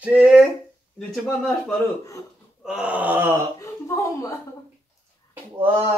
Ce? De ceva nașpa rău? Ah! Bomă!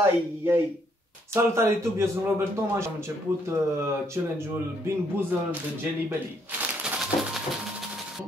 Ai, ai. Salutare YouTube, eu sunt Robert Tomaș și am început uh, challenge-ul Bean Boozle de Jelly Belly.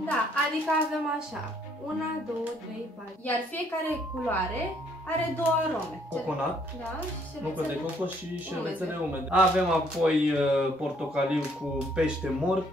Da, adică avem așa. Una, două, trei, patru. Iar fiecare culoare are două arome. Coconut, Da, și nucă de șervețele. cocos și șervețele umede. Avem apoi uh, portocaliu cu pește mort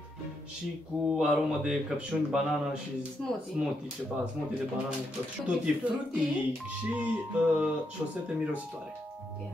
și cu aromă de căpșuni, banană și Smoothie. smoothie ceva, smoothie de banană cu căpșuni. Tutti Tutti frutti. frutti și uh, șosete mirositoare. Yeah.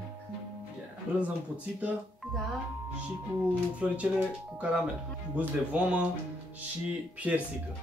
Brânză împuțită Da. și cu floricele cu caramel. Gust de vomă și piersică.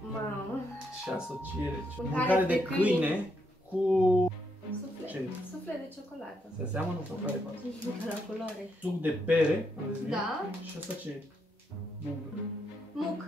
Mamă. Și asociere. Mâncare Mâncare de de câine cu... Suflet. Ce? Suflet de ciocolată. Se seamănă cu care fac? La culoare. Suc de pere. aveți bine? Da. Și asta ce e? Bugă. Muc.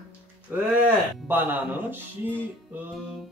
E, banană și... Uh,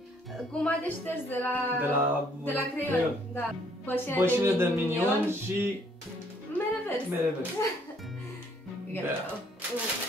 Guma de șters de la... de la... De la creion. creion. Da. Bășine, Bășine de minion. minion și Mere vers. mere verzi. Da.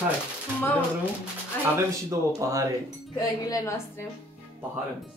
Hai, Mamă. dăm drumul? Ai Avem și două pahare. căinile noastre. Pahare am zis.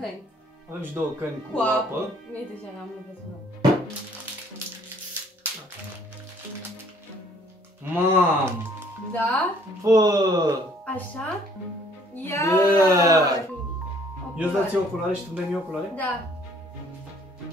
Căini. Avem și două căni cu, Cu apă. apă. Mie deja n-am nevoie Mam! Da? Fă! Așa? Ia! Yeah! O Eu îți dau ție culoare. o culoare și tu îmi dai mie o culoare? Da.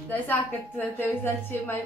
Dai seama că te, te uiți la ce mai...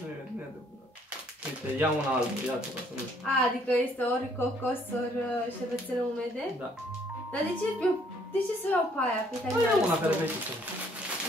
Nu e, nu e adevărat. Uite, ia una albă, ia tu ca să nu știu. A, adică este ori cocos, ori uh, șervețele umede? Da. Dar de ce, eu, de ce să iau pe aia pe care Păi ia mi-ai una zis care tu? vrei tu să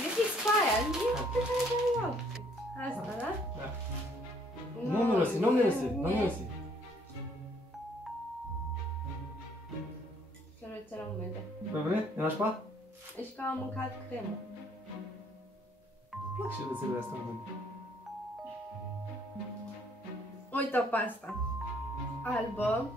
E fix pe aia, nu e pe care o iau. Asta, da? Da. Nu mirosi, nu mirosi, nu e- mirosi. Șervețele umede. Pe bine? E nașpa? Deci că am mâncat cremă. Îmi plac și rețelele astea în bun. Uite pe asta. Albă,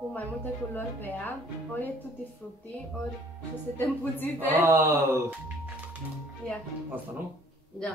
cu mai multe culori pe ea, ori e tutti frutti, ori șosete împuțite. Ah, Ia, asta nu? da.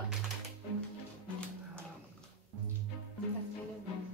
Asta e nebun.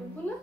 E bună?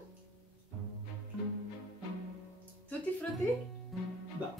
Tutti frutti? Da.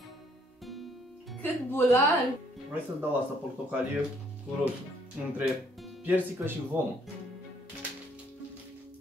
Cât bulan! Hai să-ți dau asta portocalie cu roșu. Între piersică și vomă.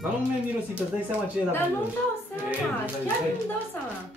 Dar nu mi-e mirosit, îți dai seama ce e dacă Dar nu-mi mirosi. dau seama, E, dai, chiar dai. nu-mi dau seama.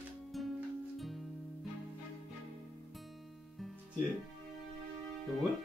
Ce e? E bun?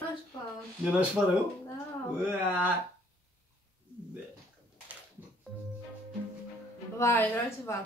Nașpa, E nașpa rău? da. Uaa! Vai, vreau ceva.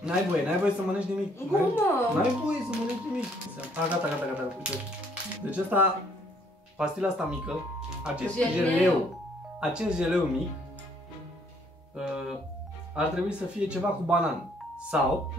N-ai voie, n-ai voie să mănânci nimic. Cum, N-ai- mă? N-ai voie să mănânci nimic. A, gata, gata, gata. Uite. Deci asta, pastila asta mică, acest Geleu. geleu, acest geleu mic, uh, ar trebui să fie ceva cu banană sau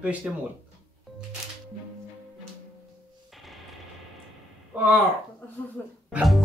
pește mult. Ah!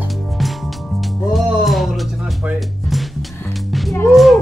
Oh, ce nașpa e! Uh!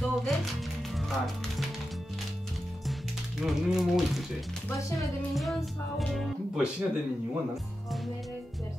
Două vechi, Hai. Nu, nu, nu mă uit cu ce. bășine de minion sau Bășină de minionă. sau mere verzi.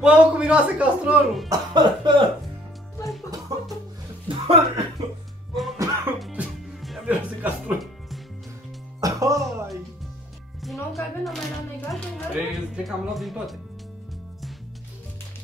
Mamă, cum miroase castrolul! Ia miroase castrolul. Hai! Din nou galbenă mai la noi galbenă? Ei, Cred că am luat din toate.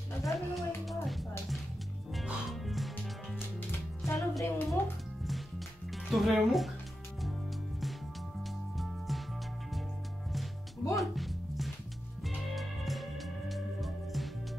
La galbenă mai luat azi. Dar nu vrei un muc? Tu vrei un muc? Bun.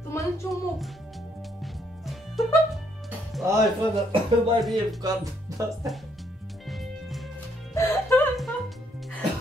Tu mănânci un muc. Hai, frate, mai bine cu card astea.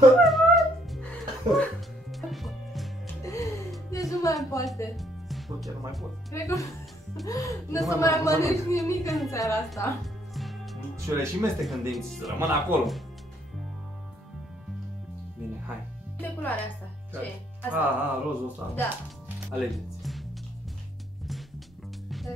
Deci nu mai poate. Bă, chiar nu mai pot. Cred că nu Nu o să mai mai mănânc. mănânci nimic în seara asta. Și eu le și mestec în dinți să rămân acolo. Bine, hai. De culoarea asta. Ce e? A, Asta. a, rozul ăsta. Da. Alegeți.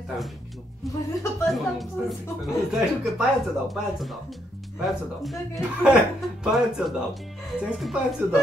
Stai un pic, nu. Pe Nu, asta nu, stai un pic, pus. stai, nu, stai, nu, că pe aia ți-o dau, pe aia ți-o dau. Pe aia ți-o dau. Dacă Pe aia ți-o dau. Ți-am zis că pe aia ți-o dau.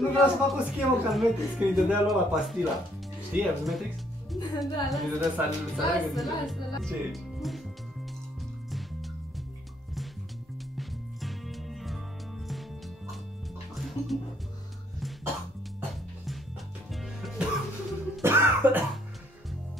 Nu vreau să fac o schemă ca în Matrix, când îi dădea lui ăla pastila. Știi, ai văzut Matrix? Da, lasă. Îi dădea să să aleagă. Lasă, lasă, lasă. Ce e?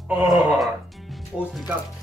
Oh! O stricat.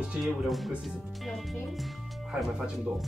Nu știu ce au pus, ce euri au găsit să... Eu prins. Hai, mai facem două.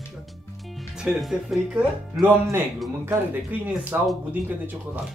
Te, te frică? Luăm negru, mâncare de câine sau budincă de ciocolată.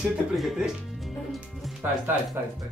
Ce te pregătești? Stai, stai, stai, stai.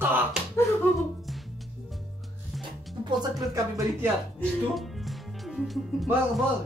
Ah! Nu pot să cred că am biberit iar. Și tu? Bagă, bagă.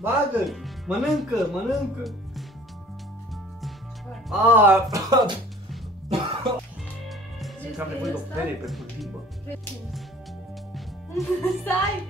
Bagă. Mănâncă, mănâncă. Ah! Zic că am nevoie de o ferie pentru limbă. Stai!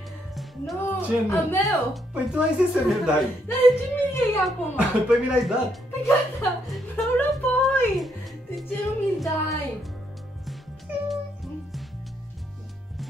Nu! Ce nu? A meu! Păi tu ai zis să mi-l dai. Dar de ce mi-l iei acum? Păi mi l-ai dat. Păi gata! Vreau înapoi! De ce nu mi-l dai?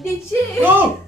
De ce? Nu!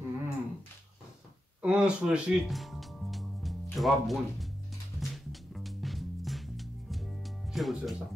Mm. În sfârșit, ceva bun. Ce gust e ăsta?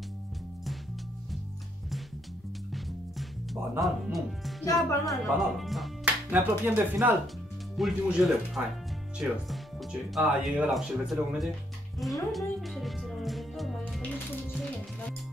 Banană, nu. Da, banană. Banană, da. Ne apropiem de final. Ultimul jeleu. Hai. Ce e ăsta? Cu ce? A, e ăla cu șervețele umede? Nu, nu e cu șervețele mele, tocmai, că nu știu ce e. da?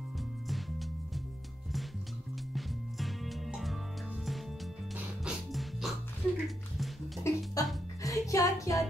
Chiar, chiar.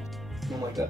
Nu mai da.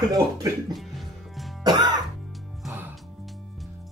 Ne oprim.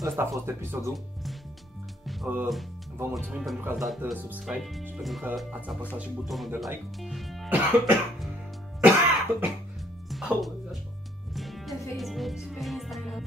Ăsta a fost episodul. Uh, Vă mulțumim pentru că ați dat uh, subscribe și pentru că ați apăsat și butonul de like. Aoleu, așa. Pe Facebook și pe Instagram.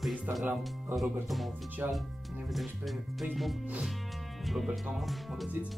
Pe Instagram, uh, Robert Toma Oficial. Ne vedem și pe Facebook, Robert Toma, o găsiți.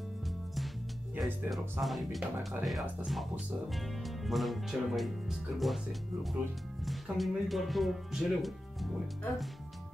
Ea este Roxana, iubita mea, care astăzi m-a pus să mănânc cele mai scârboase lucruri. Că am nimerit doar două jeleuri bune. Ah.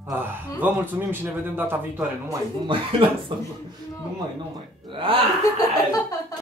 Ah, vă mulțumim și ne vedem data viitoare. Nu mai, nu mai, lasă Nu mai, nu mai. Ah!